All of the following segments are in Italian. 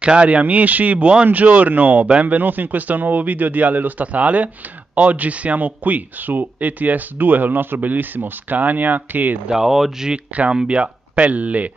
Cari amici, buongiorno, benvenuti in questo nuovo video di Ale lo Statale. Oggi siamo qui su ETS 2 con il nostro bellissimo Scania che da oggi cambia pelle,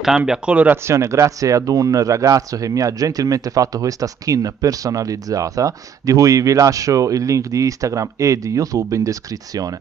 cambia colorazione grazie ad un ragazzo che mi ha gentilmente fatto questa skin personalizzata, di cui vi lascio il link di Instagram e di YouTube in descrizione.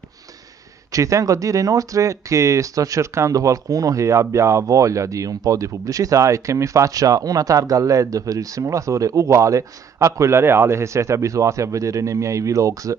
Ci tengo a dire inoltre che sto cercando qualcuno che abbia voglia di un po' di pubblicità e che mi faccia una targa LED per il simulatore uguale a quella reale che siete abituati a vedere nei miei vlogs.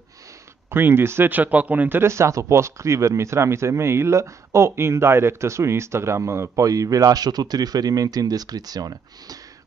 Quindi se c'è qualcuno interessato può scrivermi tramite mail o in direct su Instagram, poi vi lascio tutti i riferimenti in descrizione.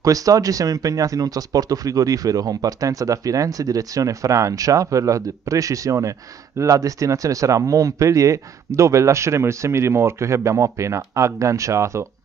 Quest'oggi siamo impegnati in un trasporto frigorifero con partenza da Firenze direzione Francia, per la precisione la destinazione sarà Montpellier dove lasceremo il semirimorchio che abbiamo appena agganciato.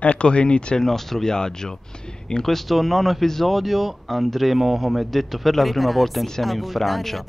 Ecco che inizia il nostro viaggio. In questo nono episodio andremo, come detto, per la prima volta insieme in Francia.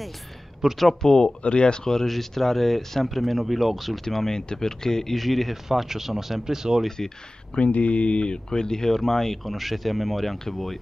Purtroppo riesco a registrare sempre meno vlogs ultimamente perché i giri che faccio sono sempre i soliti, quindi quelli che ormai conoscete a memoria anche voi.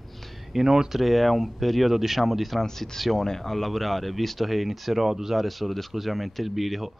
Inoltre è un periodo diciamo di transizione a lavorare, visto che inizierò ad usare solo ed esclusivamente il bilico.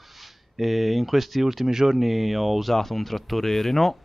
E in questi ultimi giorni ho usato un trattore Renault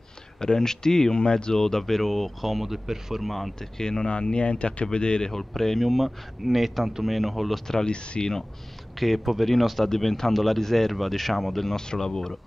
Range T un mezzo davvero comodo e performante che non ha niente a che vedere col premium né tantomeno con lo stralissino che poverino sta diventando la riserva diciamo del nostro lavoro.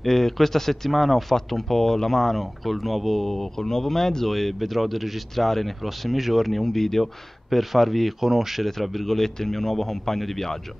E questa settimana ho fatto un po' la mano col nuovo, col nuovo mezzo e vedrò di registrare nei prossimi giorni un video per farvi conoscere tra virgolette il mio nuovo compagno di viaggio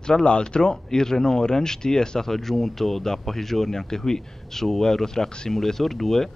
tra l'altro il Renault Range T è stato aggiunto da pochi giorni anche qui su Eurotrack Simulator 2,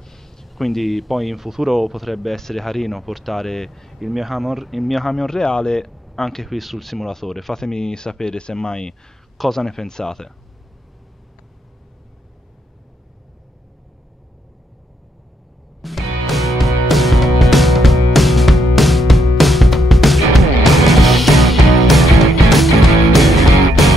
quindi poi in futuro potrebbe essere carino portare il mio camion, il mio camion reale anche qui sul simulatore. Fatemi sapere semmai cosa ne pensate.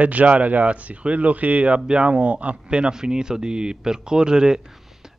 Eh già ragazzi, quello che abbiamo appena finito di percorrere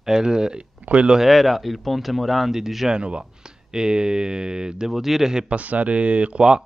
è il, quello che era il Ponte Morandi di Genova. E devo dire che passare qua,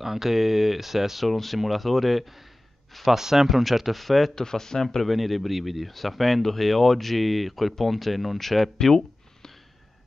anche se è solo un simulatore, fa sempre un certo effetto, fa sempre venire i brividi, sapendo che oggi quel ponte non c'è più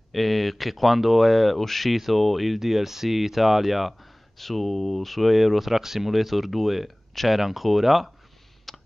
e che quando è uscito il DLC Italia su, su Euro Truck Simulator 2 c'era ancora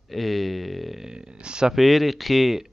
e sapere che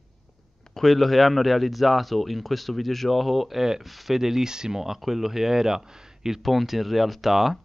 quello che hanno realizzato in questo videogioco è fedelissimo a quello che era il ponte in realtà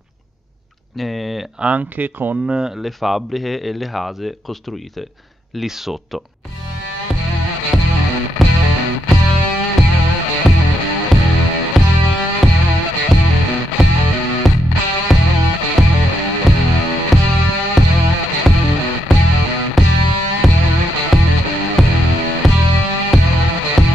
eh, anche con le fabbriche e le case costruite lì sotto.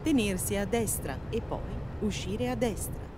Mantenersi a destra e poi uscire a destra.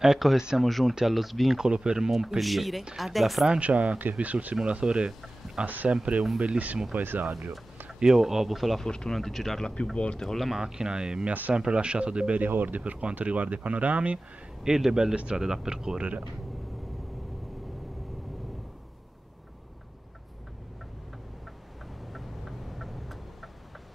Ecco che siamo giunti allo svincolo per Montpellier. La Francia, che qui sul simulatore ha sempre un bellissimo paesaggio. Io ho avuto la fortuna di girarla più volte con la macchina e mi ha sempre lasciato dei bei ricordi per quanto riguarda i panorami e le belle strade da percorrere.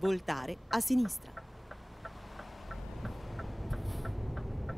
Voltare a sinistra.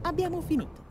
Abbiamo finito.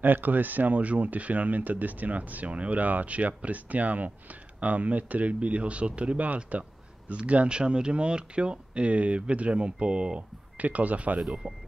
Ecco che siamo giunti finalmente a destinazione, ora ci apprestiamo a mettere il bilico sotto ribalta, sganciamo il rimorchio e vedremo un po' che cosa fare dopo.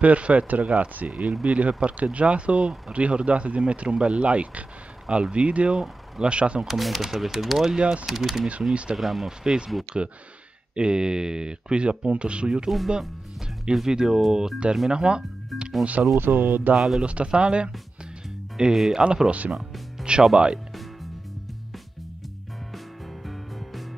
Perfetto ragazzi, il bilico è parcheggiato, ricordate di mettere un bel like al video, lasciate un commento se avete voglia, seguitemi su Instagram, Facebook e qui appunto su YouTube. Il video termina qua, un saluto da Ale statale e alla prossima, ciao bye!